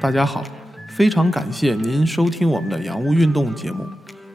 大家好，非常感谢您收听我们的洋务运动节目。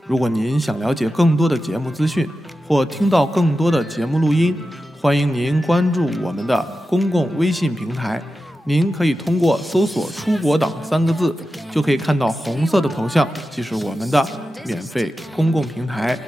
如果您想了解更多的节目资讯，或听到更多的节目录音，欢迎您关注我们的公共微信平台。您可以通过搜索“出国党”三个字，就可以看到红色的头像，即是我们的免费公共平台。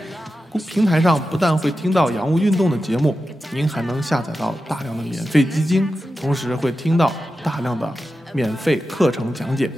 公平台上不但会听到洋务运动的节目，您还能下载到大量的免费基金，同时会听到大量的免费课程讲解。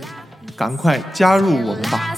赶快加入我们吧！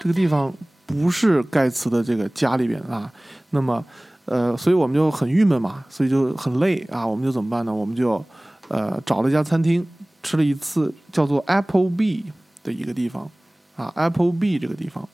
这个地方不是盖茨的这个家里边啊，那么，呃，所以我们就很郁闷嘛，所以就很累啊，我们就怎么办呢？我们就，呃，找了一家餐厅，吃了一次叫做 Apple B 的一个地方，啊，Apple B 这个地方，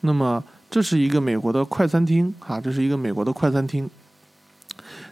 那么这是一个美国的快餐厅啊，这是一个美国的快餐厅，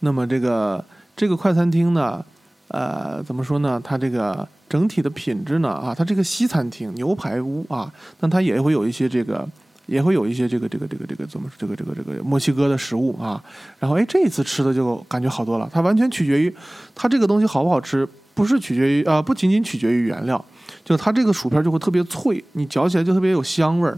那么这个这个快餐厅呢，呃，怎么说呢？它这个。整体的品质呢？啊，它这个西餐厅牛排屋啊，但它也会有一些这个，也会有一些这个这个这个这个怎么这个这个这个墨西哥的食物啊。然后哎，这一次吃的就感觉好多了。它完全取决于它这个东西好不好吃，不是取决于啊，不仅仅取决于原料，就它这个薯片就会特别脆，你嚼起来就特别有香味儿。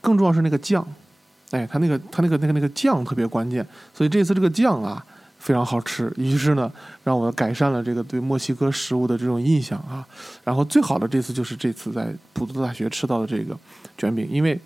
更重要是那个酱，哎，它那个它那个那个那个酱特别关键。所以这次这个酱啊。非常好吃，于是呢，让我改善了这个对墨西哥食物的这种印象啊。然后最好的这次就是这次在普渡大学吃到的这个卷饼，因为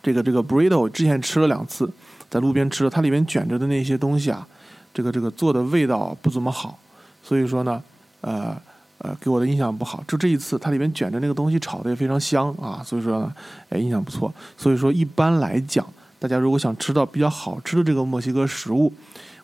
这个这个 burrito 之前吃了两次，在路边吃了，它里面卷着的那些东西啊，这个这个做的味道不怎么好，所以说呢，呃呃，给我的印象不好。就这一次，它里面卷着那个东西炒的也非常香啊，所以说呢，哎，印象不错。所以说一般来讲，大家如果想吃到比较好吃的这个墨西哥食物，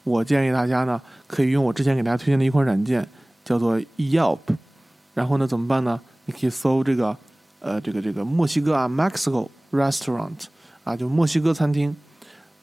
我建议大家呢，可以用我之前给大家推荐的一款软件，叫做 Yelp。然后呢，怎么办呢？你可以搜这个，呃，这个这个墨西哥啊，Mexico Restaurant 啊，就墨西哥餐厅。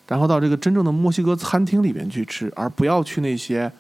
然后到这个真正的墨西哥餐厅里面去吃，而不要去那些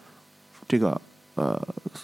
这个呃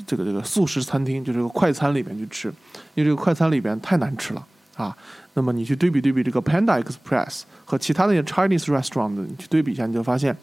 这个这个素食餐厅，就这个快餐里面去吃，因为这个快餐里边太难吃了啊。那么你去对比对比这个 Panda Express 和其他的 Chinese restaurant，你去对比一下，你就发现。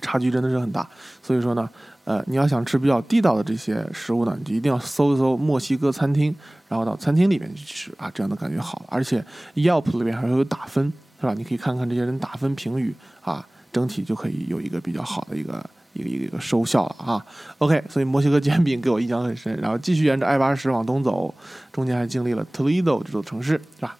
差距真的是很大，所以说呢，呃，你要想吃比较地道的这些食物呢，你就一定要搜一搜墨西哥餐厅，然后到餐厅里面去吃啊，这样的感觉好。而且 Yelp 里面还会有打分，是吧？你可以看看这些人打分评语啊，整体就可以有一个比较好的一个一个一个一个收效了啊。OK，所以墨西哥煎饼给我印象很深，然后继续沿着 I 八十往东走，中间还经历了 Toledo 这座城市，是吧？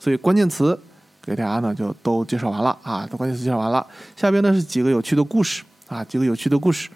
所以关键词。给大家呢就都介绍完了啊，都关键词介绍完了。下边呢是几个有趣的故事啊，几个有趣的故事。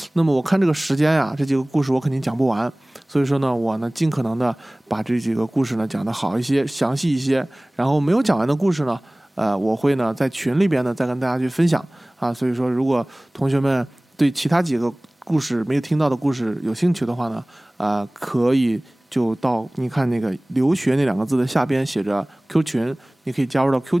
那么我看这个时间呀，这几个故事我肯定讲不完，所以说呢，我呢尽可能的把这几个故事呢讲的好一些、详细一些。然后没有讲完的故事呢，呃，我会呢在群里边呢再跟大家去分享啊。所以说，如果同学们对其他几个故事没有听到的故事有兴趣的话呢，啊，可以就到你看那个留学那两个字的下边写着 Q 群。你可以加入到 Q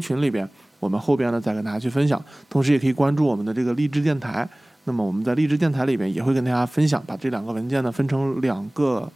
群里边，我们后边呢再跟大家去分享。同时也可以关注我们的这个励志电台。那么我们在励志电台里边也会跟大家分享，把这两个文件呢分成两个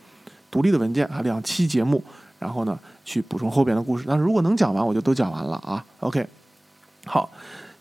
独立的文件啊，两期节目，然后呢去补充后边的故事。但是如果能讲完，我就都讲完了啊。OK，好，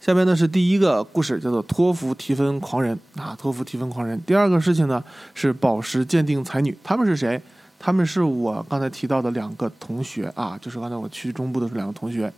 下边呢是第一个故事，叫做托福提分狂人啊，托福提分狂人。第二个事情呢是宝石鉴定才女，他们是谁？他们是我刚才提到的两个同学啊，就是刚才我去中部的是两个同学，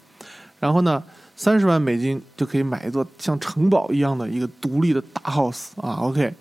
然后呢，三十万美金就可以买一座像城堡一样的一个独立的大 house 啊，OK，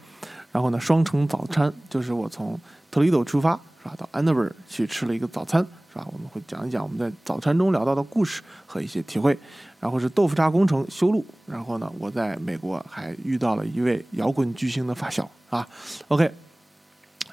然后呢，双城早餐就是我从特雷多出发是吧，到安德尔去吃了一个早餐是吧，我们会讲一讲我们在早餐中聊到的故事和一些体会，然后是豆腐渣工程修路，然后呢，我在美国还遇到了一位摇滚巨星的发小啊，OK。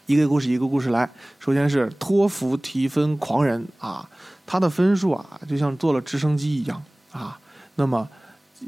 一个故事一个故事来，首先是托福提分狂人啊，他的分数啊就像坐了直升机一样啊，那么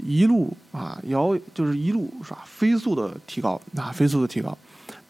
一路啊摇就是一路是吧飞速的提高啊飞速的提高，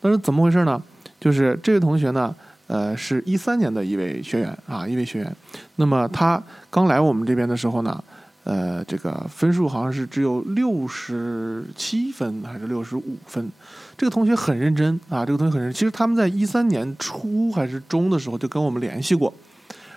但是怎么回事呢？就是这位同学呢，呃，是一三年的一位学员啊一位学员，那么他刚来我们这边的时候呢。呃，这个分数好像是只有六十七分还是六十五分？这个同学很认真啊，这个同学很认真。其实他们在一三年初还是中的时候就跟我们联系过，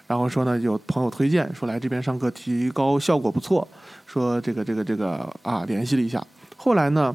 然后说呢有朋友推荐说来这边上课提高效果不错，说这个这个这个啊联系了一下。后来呢，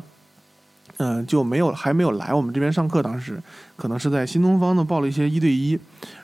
嗯，就没有还没有来我们这边上课，当时可能是在新东方呢报了一些一对一，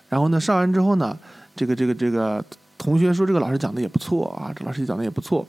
然后呢上完之后呢，这个这个这个同学说这个老师讲的也不错啊，这老师讲的也不错，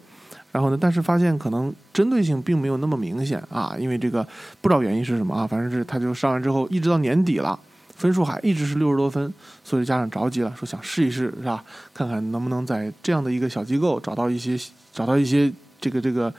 然后呢，但是发现可能针对性并没有那么明显啊，因为这个不知道原因是什么啊，反正是他就上完之后一直到年底了，分数还一直是六十多分，所以家长着急了，说想试一试是吧，看看能不能在这样的一个小机构找到一些找到一些这个这个。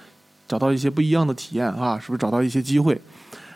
找到一些不一样的体验啊，是不是找到一些机会？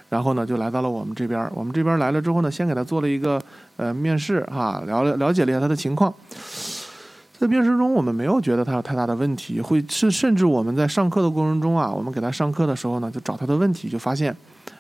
然后呢，就来到了我们这边。我们这边来了之后呢，先给他做了一个呃面试哈，了了了解了一下他的情况。在面试中，我们没有觉得他有太大的问题，会是甚至我们在上课的过程中啊，我们给他上课的时候呢，就找他的问题，就发现，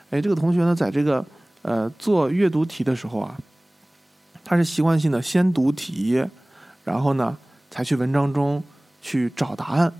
哎，这个同学呢，在这个呃做阅读题的时候啊，他是习惯性的先读题，然后呢才去文章中去找答案，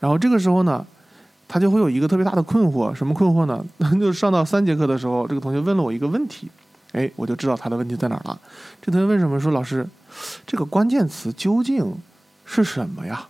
然后这个时候呢。他就会有一个特别大的困惑，什么困惑呢？就上到三节课的时候，这个同学问了我一个问题，哎，我就知道他的问题在哪儿了。这同学为什么？说老师，这个关键词究竟是什么呀？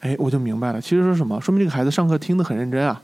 哎，我就明白了，其实是什么？说明这个孩子上课听得很认真啊，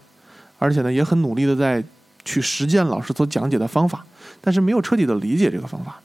而且呢也很努力的在去实践老师所讲解的方法，但是没有彻底的理解这个方法。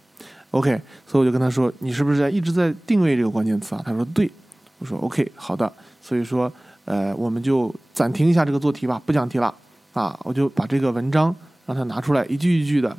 OK，所以我就跟他说，你是不是在一直在定位这个关键词啊？他说对，我说 OK，好的，所以说。呃，我们就暂停一下这个做题吧，不讲题了啊！我就把这个文章让他拿出来，一句一句的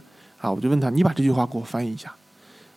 啊，我就问他，你把这句话给我翻译一下。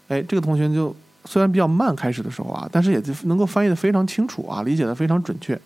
哎，这个同学就虽然比较慢开始的时候啊，但是也就能够翻译的非常清楚啊，理解的非常准确。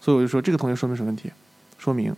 所以我就说，这个同学说明什么问题？说明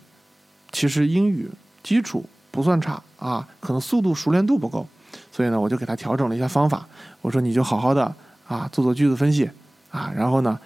其实英语基础不算差啊，可能速度熟练度不够。所以呢，我就给他调整了一下方法。我说你就好好的啊，做做句子分析啊，然后呢，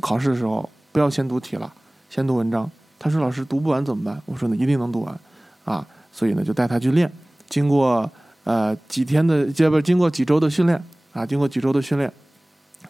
考试的时候。不要先读题了，先读文章。他说：“老师读不完怎么办？”我说：“呢，一定能读完，啊，所以呢就带他去练。经过呃几天的，这不经过几周的训练啊，经过几周的训练，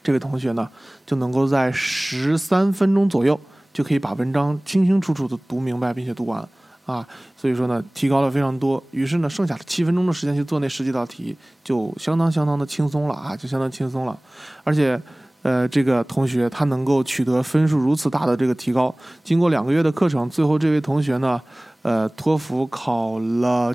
这位同学呢就能够在十三分钟左右就可以把文章清清楚楚的读明白并且读完啊。所以说呢，提高了非常多。于是呢，剩下的七分钟的时间去做那十几道题，就相当相当的轻松了啊，就相当轻松了，而且。呃，这个同学他能够取得分数如此大的这个提高，经过两个月的课程，最后这位同学呢，呃，托福考了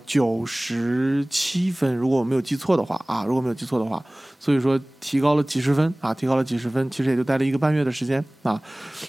九十七分，如果我没有记错的话啊，如果没有记错的话，所以说提高了几十分啊，提高了几十分，其实也就待了一个半月的时间啊，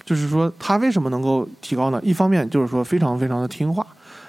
就是说他为什么能够提高呢？一方面就是说非常非常的听话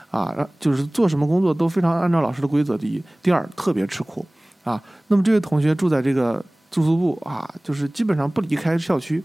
啊，就是做什么工作都非常按照老师的规则。第一，第二特别吃苦啊。那么这位同学住在这个。住宿部啊，就是基本上不离开校区，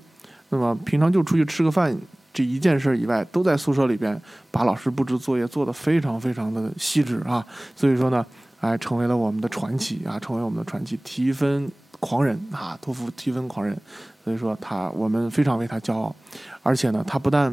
那么平常就出去吃个饭这一件事以外，都在宿舍里边把老师布置作业做得非常非常的细致啊，所以说呢，哎，成为了我们的传奇啊，成为我们的传奇，提分狂人啊，托福提分狂人，所以说他我们非常为他骄傲，而且呢，他不但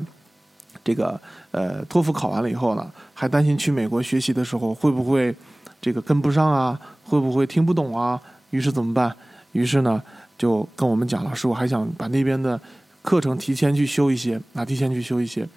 这个呃托福考完了以后呢，还担心去美国学习的时候会不会这个跟不上啊，会不会听不懂啊，于是怎么办？于是呢，就跟我们讲，老师，我还想把那边的课程提前去修一些，啊，提前去修一些。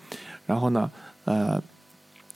然后呢，呃，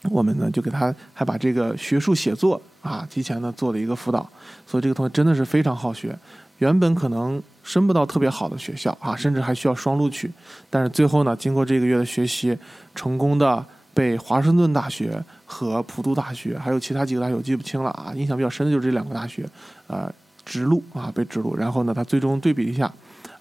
我们呢就给他还把这个学术写作啊，提前呢做了一个辅导。所以这个同学真的是非常好学，原本可能升不到特别好的学校啊，甚至还需要双录取。但是最后呢，经过这个月的学习，成功的被华盛顿大学和普渡大学，还有其他几个大学我记不清了啊，印象比较深的就是这两个大学，啊。直录啊，被直录，然后呢，他最终对比一下，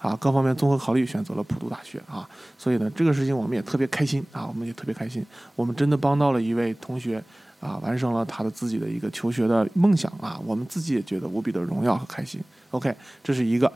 啊，各方面综合考虑，选择了普渡大学啊，所以呢，这个事情我们也特别开心啊，我们也特别开心，我们真的帮到了一位同学啊，完成了他的自己的一个求学的梦想啊，我们自己也觉得无比的荣耀和开心。OK，这是一个，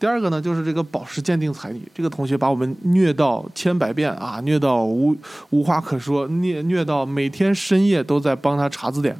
第二个呢，就是这个宝石鉴定彩礼，这个同学把我们虐到千百遍啊，虐到无无话可说，虐虐到每天深夜都在帮他查字典，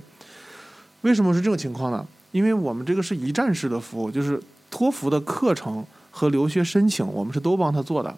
为什么是这种情况呢？因为我们这个是一站式的服务，就是托福的课程和留学申请，我们是都帮他做的。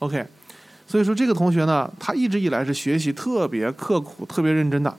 OK，所以说这个同学呢，他一直以来是学习特别刻苦、特别认真的。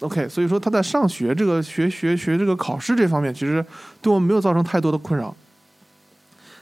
OK，所以说他在上学这个学学学这个考试这方面，其实对我们没有造成太多的困扰。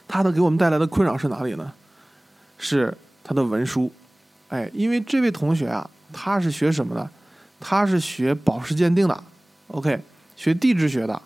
他的给我们带来的困扰是哪里呢？是他的文书。哎，因为这位同学啊，他是学什么的？他是学宝石鉴定的。OK。学地质学的，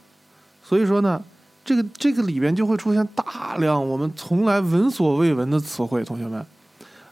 所以说呢，这个这个里边就会出现大量我们从来闻所未闻的词汇，同学们，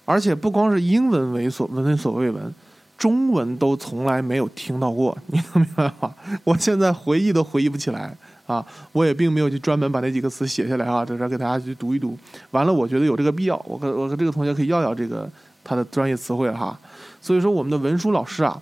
而且不光是英文闻所闻所未闻，中文都从来没有听到过，你能明白吗？我现在回忆都回忆不起来啊！我也并没有去专门把那几个词写下来啊，在这给大家去读一读。完了，我觉得有这个必要，我和我和这个同学可以要要这个他的专业词汇哈。所以说，我们的文书老师啊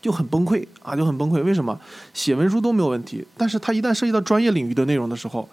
就很崩溃啊，就很崩溃。为什么写文书都没有问题，但是他一旦涉及到专业领域的内容的时候，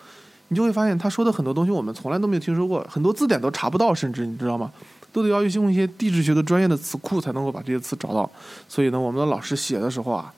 你就会发现他说的很多东西我们从来都没有听说过，很多字典都查不到，甚至你知道吗？都得要用一些地质学的专业的词库才能够把这些词找到。所以呢，我们的老师写的时候啊，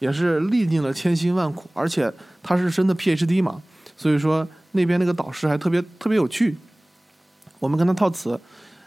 也是历尽了千辛万苦，而且他是深的 PhD 嘛，所以说那边那个导师还特别特别有趣。我们跟他套词，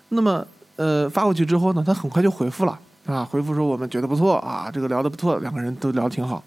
那么呃发过去之后呢，他很快就回复了啊，回复说我们觉得不错啊，这个聊得不错，两个人都聊得挺好。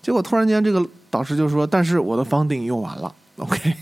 结果突然间这个导师就说，但是我的方定用完了，OK。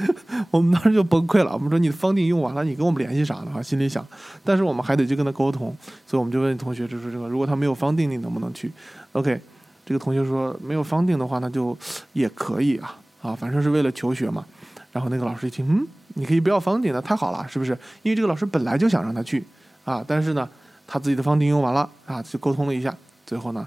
我们当时就崩溃了，我们说你的方定用完了，你跟我们联系啥呢？哈，心里想，但是我们还得去跟他沟通，所以我们就问同学，就是这个，如果他没有方定，你能不能去？OK，这个同学说没有方定的话，那就也可以啊，啊，反正是为了求学嘛。然后那个老师一听，嗯，你可以不要方定，那太好了，是不是？因为这个老师本来就想让他去啊，但是呢，他自己的方定用完了啊，就沟通了一下，最后呢，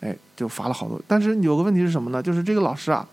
哎，就发了好多。但是有个问题是什么呢？就是这个老师啊。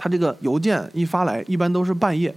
他这个邮件一发来，一般都是半夜，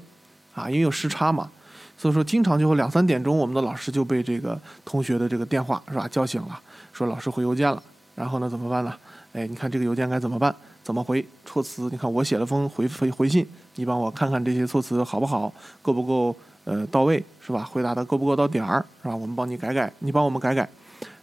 啊，因为有时差嘛，所以说经常就会两三点钟，我们的老师就被这个同学的这个电话是吧叫醒了，说老师回邮件了，然后呢怎么办呢？哎，你看这个邮件该怎么办？怎么回？措辞？你看我写了封回回回信，你帮我看看这些措辞好不好，够不够呃到位是吧？回答的够不够到点儿是吧？我们帮你改改，你帮我们改改。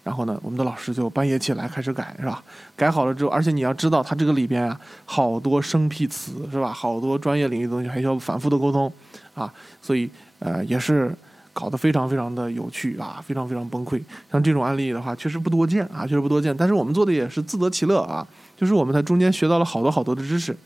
然后呢，我们的老师就半夜起来开始改，是吧？改好了之后，而且你要知道，他这个里边啊，好多生僻词，是吧？好多专业领域的东西，还需要反复的沟通，啊，所以呃，也是搞得非常非常的有趣啊，非常非常崩溃。像这种案例的话，确实不多见啊，确实不多见。但是我们做的也是自得其乐啊，就是我们在中间学到了好多好多的知识。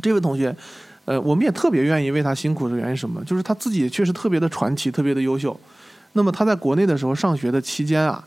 这位同学，呃，我们也特别愿意为他辛苦的原因什么？就是他自己确实特别的传奇，特别的优秀。那么他在国内的时候上学的期间啊。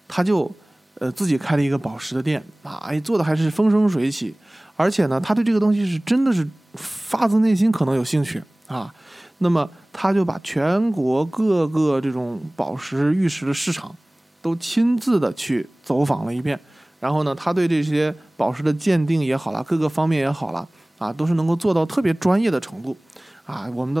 他就，呃，自己开了一个宝石的店啊，哎，做的还是风生水起，而且呢，他对这个东西是真的是发自内心可能有兴趣啊。那么他就把全国各个这种宝石玉石的市场都亲自的去走访了一遍，然后呢，他对这些宝石的鉴定也好了，各个方面也好了啊，都是能够做到特别专业的程度啊。我们的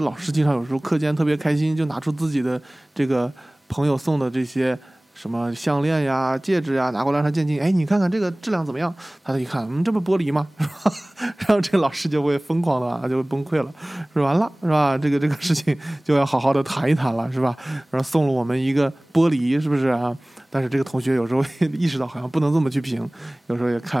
老师经常有时候课间特别开心，就拿出自己的这个朋友送的这些。什么项链呀、戒指呀，拿过来让他鉴定。哎，你看看这个质量怎么样？他一看，嗯，这不玻璃吗？是吧？然后这老师就会疯狂的，就会崩溃了，说完了，是吧？这个这个事情 就要好好的谈一谈了，是吧？然后送了我们一个玻璃，是不是啊？但是这个同学有时候 意识到好像不能这么去评，有时候也开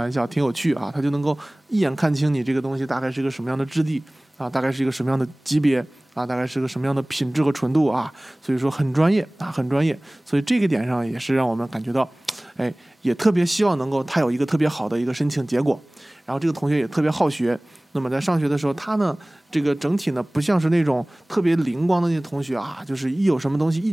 玩笑，挺有趣啊。他就能够一眼看清你这个东西大概是一个什么样的质地啊，大概是一个什么样的级别。啊，大概是个什么样的品质和纯度啊？所以说很专业啊，很专业。所以这个点上也是让我们感觉到，哎，也特别希望能够他有一个特别好的一个申请结果。然后这个同学也特别好学。那么在上学的时候，他呢，这个整体呢不像是那种特别灵光的那些同学啊，就是一有什么东西一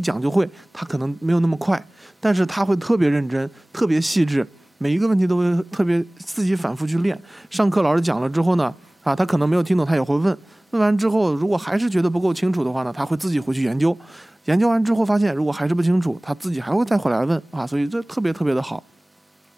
讲就会，他可能没有那么快，但是他会特别认真，特别细致，每一个问题都会特别自己反复去练。上课老师讲了之后呢，啊，他可能没有听懂，他也会问。问完之后，如果还是觉得不够清楚的话呢，他会自己回去研究。研究完之后发现，如果还是不清楚，他自己还会再回来问啊。所以这特别特别的好。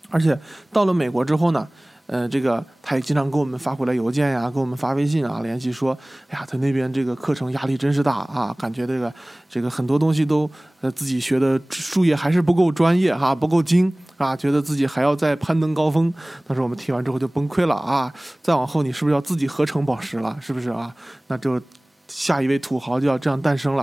而且到了美国之后呢，呃，这个他也经常给我们发回来邮件呀，给我们发微信啊，联系说，哎呀，他那边这个课程压力真是大啊，感觉这个这个很多东西都呃自己学的术业还是不够专业哈，不够精。啊，觉得自己还要再攀登高峰，但是我们听完之后就崩溃了啊！再往后，你是不是要自己合成宝石了？是不是啊？那就下一位土豪就要这样诞生了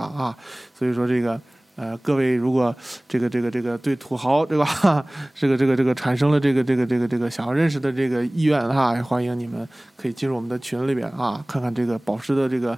啊！所以说这个呃，各位如果这个这个这个对土豪对吧？这个这个这个产生了这个这个这个这个想要认识的这个意愿哈，欢迎你们可以进入我们的群里边啊，看看这个宝石的这个，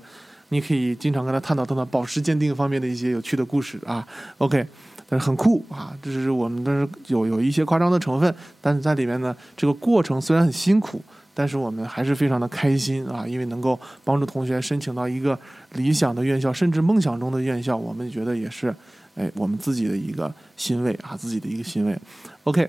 你可以经常跟他探讨探讨宝石鉴定方面的一些有趣的故事啊。OK。但是很酷啊！这是我们，但是有有一些夸张的成分，但是在里面呢，这个过程虽然很辛苦，但是我们还是非常的开心啊！因为能够帮助同学申请到一个理想的院校，甚至梦想中的院校，我们觉得也是，哎，我们自己的一个欣慰啊，自己的一个欣慰。OK，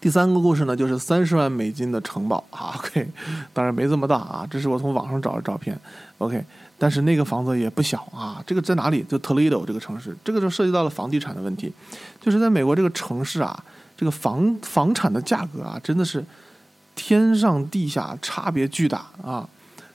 第三个故事呢，就是三十万美金的城堡啊，OK，当然没这么大啊，这是我从网上找的照片，OK，但是那个房子也不小啊，这个在哪里？就 Toledo 这个城市，这个就涉及到了房地产的问题，就是在美国这个城市啊，这个房房产的价格啊，真的是天上地下差别巨大啊，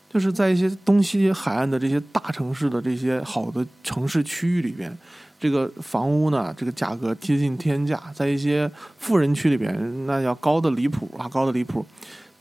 就是在一些东西海岸的这些大城市的这些好的城市区域里边。这个房屋呢，这个价格贴近天价，在一些富人区里边，那要高的离谱啊，高的离谱。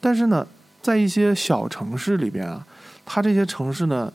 但是呢，在一些小城市里边啊，它这些城市呢，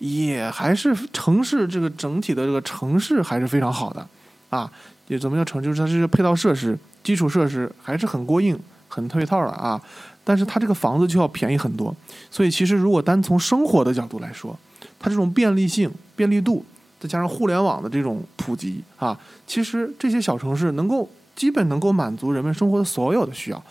也还是城市这个整体的这个城市还是非常好的啊。也怎么叫城？就是它这些配套设施、基础设施还是很过硬、很配套的啊。但是它这个房子就要便宜很多。所以其实如果单从生活的角度来说，它这种便利性、便利度。再加上互联网的这种普及啊，其实这些小城市能够基本能够满足人们生活的所有的需要，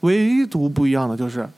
唯独不一样的就是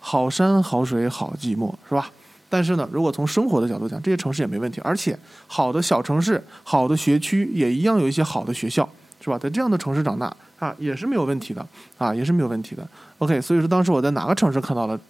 好山好水好寂寞，是吧？但是呢，如果从生活的角度讲，这些城市也没问题，而且好的小城市、好的学区也一样有一些好的学校，是吧？在这样的城市长大啊，也是没有问题的啊，也是没有问题的。OK，所以说当时我在哪个城市看到了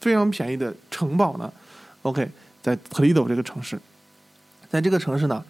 非常便宜的城堡呢？OK，在特里斗这个城市。在这个城市呢，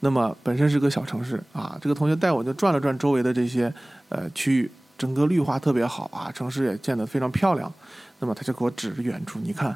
那么本身是个小城市啊。这个同学带我就转了转周围的这些呃区域，整个绿化特别好啊，城市也建得非常漂亮。那么他就给我指着远处，你看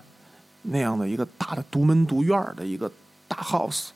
那样的一个大的独门独院的一个大 house，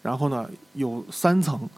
然后呢有三层，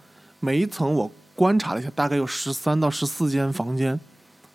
每一层我观察了一下，大概有十三到十四间房间，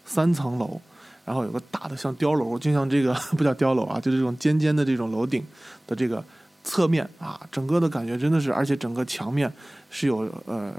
三层楼，然后有个大的像碉楼，就像这个 不叫碉楼啊，就这种尖尖的这种楼顶的这个。侧面啊，整个的感觉真的是，而且整个墙面是有呃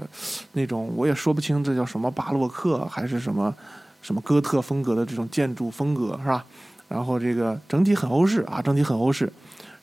那种我也说不清这叫什么巴洛克还是什么什么哥特风格的这种建筑风格是吧？然后这个整体很欧式啊，整体很欧式，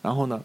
然后呢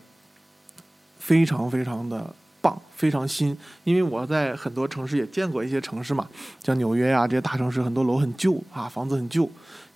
非常非常的棒，非常新。因为我在很多城市也见过一些城市嘛，像纽约呀这些大城市，很多楼很旧啊，房子很旧。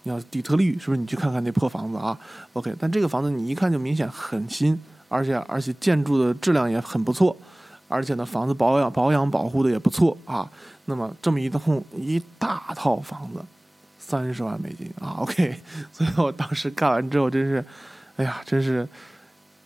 你要底特律是不是？你去看看那破房子啊？OK，但这个房子你一看就明显很新。而且而且建筑的质量也很不错，而且呢房子保养保养保护的也不错啊。那么这么一栋一大套房子，三十万美金啊，OK。所以我当时干完之后真是，哎呀，真是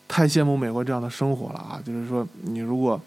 太羡慕美国这样的生活了啊！就是说你如果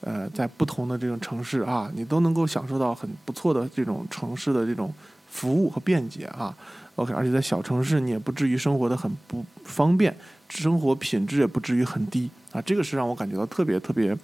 呃在不同的这种城市啊，你都能够享受到很不错的这种城市的这种服务和便捷啊。OK，而且在小城市你也不至于生活的很不方便。生活品质也不至于很低啊，这个是让我感觉到特别特别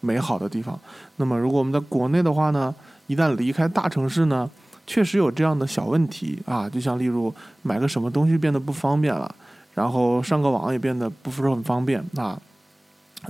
美好的地方。那么，如果我们在国内的话呢，一旦离开大城市呢，确实有这样的小问题啊，就像例如买个什么东西变得不方便了，然后上个网也变得不是很方便啊。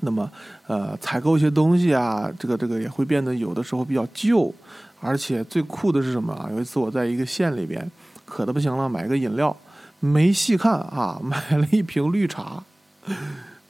那么，呃，采购一些东西啊，这个这个也会变得有的时候比较旧，而且最酷的是什么啊？有一次我在一个县里边渴的不行了，买个饮料。没细看啊，买了一瓶绿茶，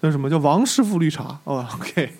那什么叫王师傅绿茶？哦，OK，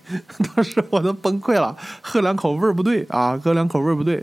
当时我都崩溃了，喝两口味儿不对啊，喝两口味儿不对。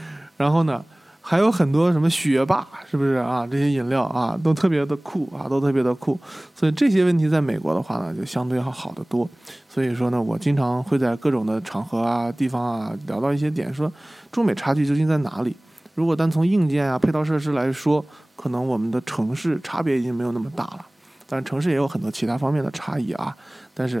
然后呢，还有很多什么学霸，是不是啊？这些饮料啊，都特别的酷啊，都特别的酷。所以这些问题在美国的话呢，就相对要好得多。所以说呢，我经常会在各种的场合啊、地方啊聊到一些点，说中美差距究竟在哪里？如果单从硬件啊、配套设施来说。可能我们的城市差别已经没有那么大了，但城市也有很多其他方面的差异啊。但是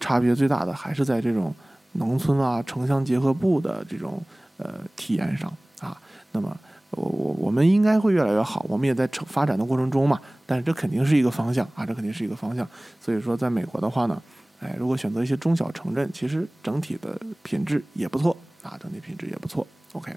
差别最大的还是在这种农村啊、城乡结合部的这种呃体验上啊。那么我我我们应该会越来越好，我们也在成发展的过程中嘛。但是这肯定是一个方向啊，这肯定是一个方向。所以说，在美国的话呢，哎，如果选择一些中小城镇，其实整体的品质也不错啊，整体品质也不错。OK，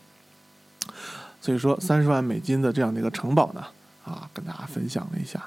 所以说三十万美金的这样的一个城堡呢。啊，跟大家分享了一下。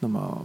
那么，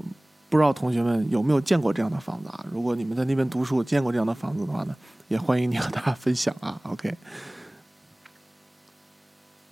不知道同学们有没有见过这样的房子啊？如果你们在那边读书见过这样的房子的话呢，也欢迎你和大家分享啊。OK。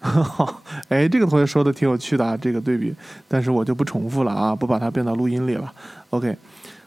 哎，这个同学说的挺有趣的啊，这个对比，但是我就不重复了啊，不把它变到录音里了。OK。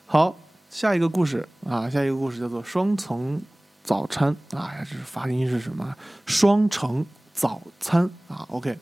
好，下一个故事啊，下一个故事叫做双层早餐啊，这是发音是什么？双层早餐啊。OK。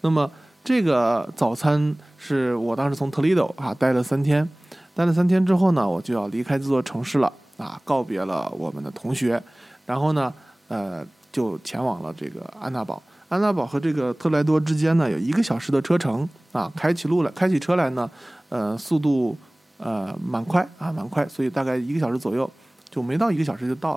那么。这个早餐是我当时从 Toledo 啊待了三天，待了三天之后呢，我就要离开这座城市了啊，告别了我们的同学，然后呢，呃，就前往了这个安娜堡。安娜堡和这个特莱多之间呢有一个小时的车程啊，开起路来，开起车来呢，呃，速度呃蛮快啊，蛮快，所以大概一个小时左右就没到一个小时就到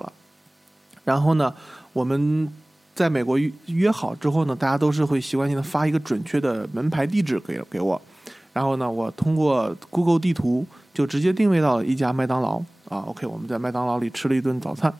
了。然后呢，我们在美国约好之后呢，大家都是会习惯性的发一个准确的门牌地址给给我，然后呢，我通过 Google 地图就直接定位到了一家麦当劳啊。OK，我们在麦当劳里吃了一顿早餐。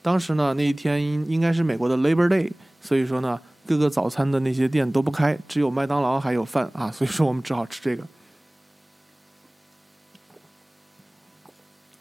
当时呢，那一天应应该是美国的 Labor Day，所以说呢，各个早餐的那些店都不开，只有麦当劳还有饭啊，所以说我们只好吃这个。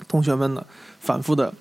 同学们呢，反复的，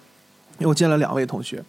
又见了两位同学，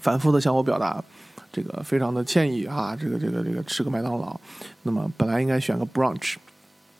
反复的向我表达这个非常的歉意啊，这个这个这个吃个麦当劳，那么本来应该选个 brunch，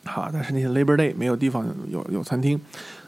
好，但是那些 Labor Day 没有地方有有餐厅。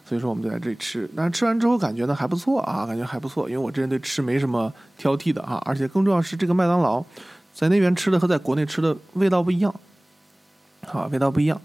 所以说我们就在这里吃，但是吃完之后感觉呢还不错啊，感觉还不错，因为我这人对吃没什么挑剔的啊，而且更重要是这个麦当劳，在那边吃的和在国内吃的味道不一样，啊，味道不一样。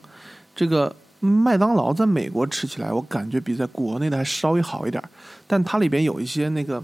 这个麦当劳在美国吃起来，我感觉比在国内的还稍微好一点，但它里边有一些那个，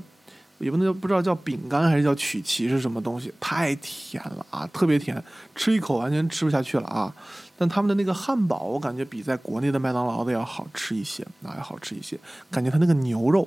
也不能叫不知道叫饼干还是叫曲奇是什么东西，太甜了啊，特别甜，吃一口完全吃不下去了啊。但他们的那个汉堡，我感觉比在国内的麦当劳的要好吃一些，啊，要好吃一些。感觉它那个牛肉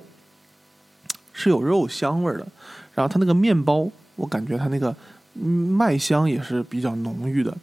是有肉香味儿的，然后它那个面包，我感觉它那个麦香也是比较浓郁的。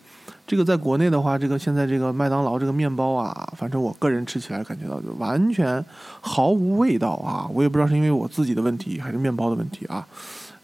这个在国内的话，这个现在这个麦当劳这个面包啊，反正我个人吃起来感觉到就完全毫无味道啊！我也不知道是因为我自己的问题还是面包的问题啊。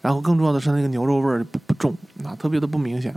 然后更重要的是那个牛肉味儿不不重啊，特别的不明显。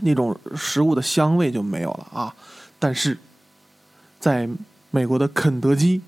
那种食物的香味就没有了啊，但是，在美国的肯德基，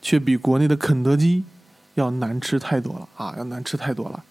却比国内的肯德基要难吃太多了啊，要难吃太多了，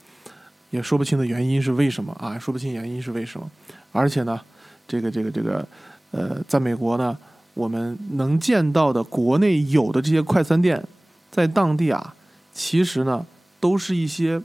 也说不清的原因是为什么啊，说不清原因是为什么，而且呢，这个这个这个，呃，在美国呢，我们能见到的国内有的这些快餐店，在当地啊，其实呢，都是一些，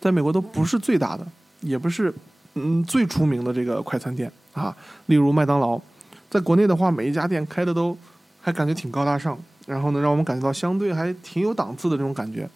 在美国都不是最大的，也不是。嗯，最出名的这个快餐店啊，例如麦当劳，在国内的话，每一家店开的都还感觉挺高大上，然后呢，让我们感觉到相对还挺有档次的这种感觉。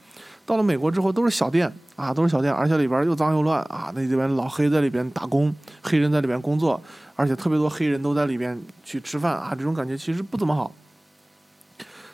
到了美国之后，都是小店啊，都是小店，而且里边又脏又乱啊。那里边老黑在里边打工，黑人在里边工作，而且特别多黑人都在里边去吃饭啊，这种感觉其实不怎么好。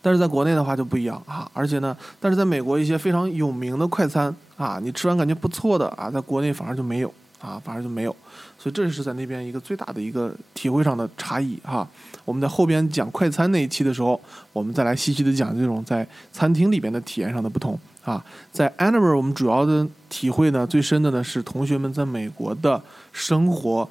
但是在国内的话就不一样啊，而且呢，但是在美国一些非常有名的快餐啊，你吃完感觉不错的啊，在国内反而就没有。啊，反而就没有，所以这是在那边一个最大的一个体会上的差异哈。我们在后边讲快餐那一期的时候，我们再来细细的讲这种在餐厅里边的体验上的不同啊。在 Anver，我们主要的体会呢，最深的呢是同学们在美国的生活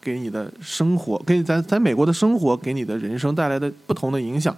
给你的生活，给你在在美国的生活给你的人生带来的不同的影响。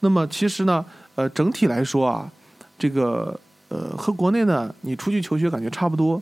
那么其实呢，呃，整体来说啊，这个呃和国内呢，你出去求学感觉差不多。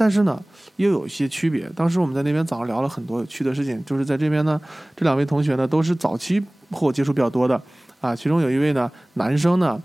但是呢，又有一些区别。当时我们在那边早上聊了很多有趣的事情，就是在这边呢，这两位同学呢都是早期和我接触比较多的啊。其中有一位呢，男生呢，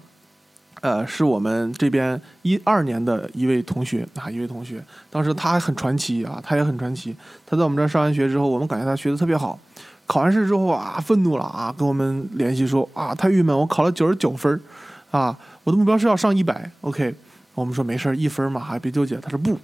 呃，是我们这边一二年的一位同学啊，一位同学。当时他还很传奇啊，他也很传奇。他在我们这儿上完学之后，我们感觉他学的特别好。考完试之后啊，愤怒了啊，跟我们联系说啊，太郁闷，我考了九十九分啊，我的目标是要上一百。OK，我们说没事一分嘛，还别纠结。他说不。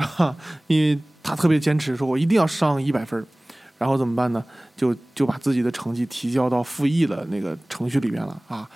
哈，因为他特别坚持，说我一定要上一百分然后怎么办呢？就就把自己的成绩提交到复议的那个程序里面了啊。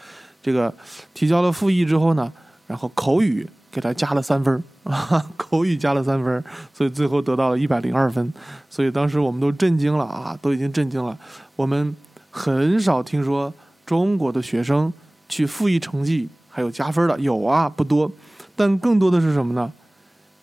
这个提交了复议之后呢，然后口语给他加了三分啊，口语加了三分所以最后得到了一百零二分。所以当时我们都震惊了啊，都已经震惊了。我们很少听说中国的学生去复议成绩还有加分的，有啊，不多，但更多的是什么呢？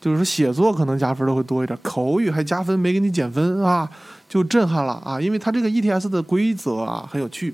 就是说写作可能加分的会多一点，口语还加分没给你减分啊，就震撼了啊！因为他这个 ETS 的规则啊很有趣，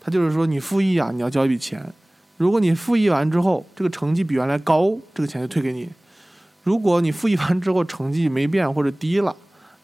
他就是说你复议啊你要交一笔钱，如果你复议完之后这个成绩比原来高，这个钱就退给你；如果你复议完之后成绩没变或者低了，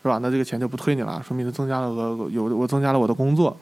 是吧？那这个钱就不退你了，说明增加了额有我增加了我的工作，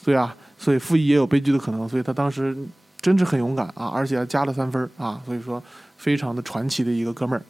所以啊，所以复议也有悲剧的可能，所以他当时真是很勇敢啊，而且还加了三分啊，所以说。非常的传奇的一个哥们儿，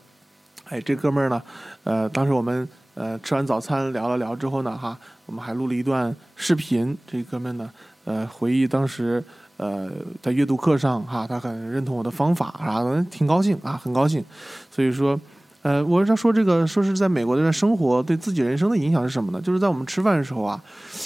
哎，这哥们儿呢，呃，当时我们呃吃完早餐聊了聊之后呢，哈，我们还录了一段视频。这哥们呢，呃，回忆当时呃在阅读课上哈，他很认同我的方法啊，挺高兴啊，很高兴。所以说，呃，我是说这个，说是在美国这边生活对自己人生的影响是什么呢？就是在我们吃饭的时候啊，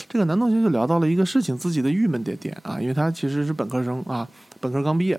这个男同学就聊到了一个事情，自己的郁闷点点啊，因为他其实是本科生啊，本科刚毕业，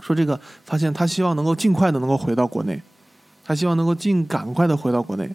说这个发现他希望能够尽快的能够回到国内，他希望能够尽赶快的回到国内，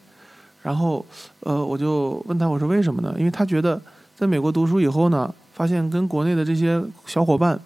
然后呃，我就问他我说为什么呢？因为他觉得在美国读书以后呢，发现跟国内的这些小伙伴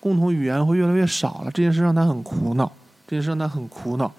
共同语言会越来越少了，这件事让他很苦恼，这件事让他很苦恼。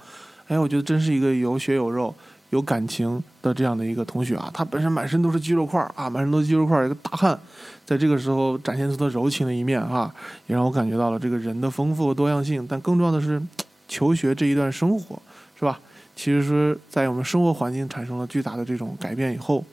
哎，我觉得真是一个有血有肉、有感情的这样的一个同学啊！他本身满身都是肌肉块啊，满身都是肌肉块，一个大汉，在这个时候展现出的柔情的一面啊，也让我感觉到了这个人的丰富多样性。但更重要的是，求学这一段生活，是吧？其实是在我们生活环境产生了巨大的这种改变以后，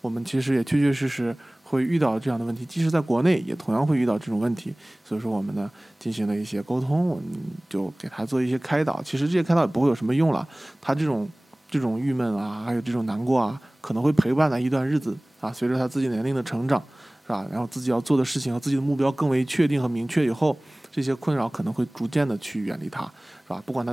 我们其实也确确实实。会遇到这样的问题，即使在国内也同样会遇到这种问题。所以说，我们呢进行了一些沟通，我们就给他做一些开导。其实这些开导也不会有什么用了，他这种这种郁闷啊，还有这种难过啊，可能会陪伴他一段日子啊。随着他自己年龄的成长，是吧？然后自己要做的事情和自己的目标更为确定和明确以后，这些困扰可能会逐渐的去远离他，是吧？不管他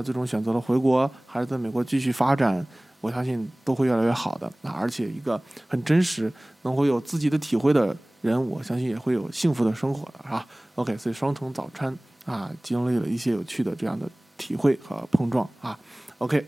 最终选择了回国，还是在美国继续发展。我相信都会越来越好的啊！而且一个很真实、能会有自己的体会的人，我相信也会有幸福的生活的，是吧？OK，所以双重早餐啊，经历了一些有趣的这样的体会和碰撞啊。OK，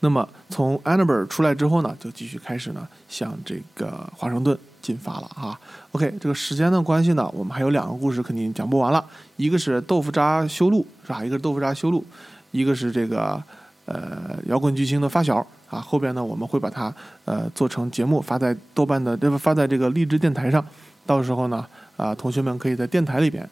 那么从 Annabelle 出来之后呢，就继续开始呢，向这个华盛顿进发了啊。OK，这个时间的关系呢，我们还有两个故事肯定讲不完了，一个是豆腐渣修路是吧？一个是豆腐渣修路，一个是这个。呃，摇滚巨星的发小啊，后边呢我们会把它呃做成节目发在豆瓣的，发在这个励志电台上，到时候呢啊，同学们可以在电台里边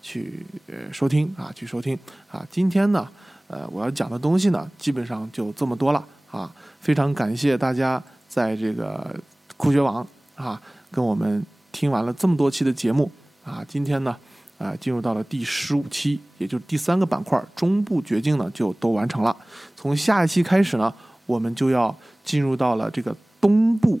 去收听啊，去收听啊。今天呢，呃，我要讲的东西呢，基本上就这么多了啊。非常感谢大家在这个酷学网啊，跟我们听完了这么多期的节目啊，今天呢。啊，进入到了第十五期，也就是第三个板块中部绝境呢，就都完成了。从下一期开始呢，我们就要进入到了这个东部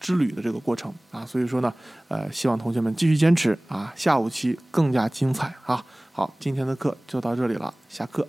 之旅的这个过程啊。所以说呢，呃，希望同学们继续坚持啊，下五期更加精彩啊。好，今天的课就到这里了，下课。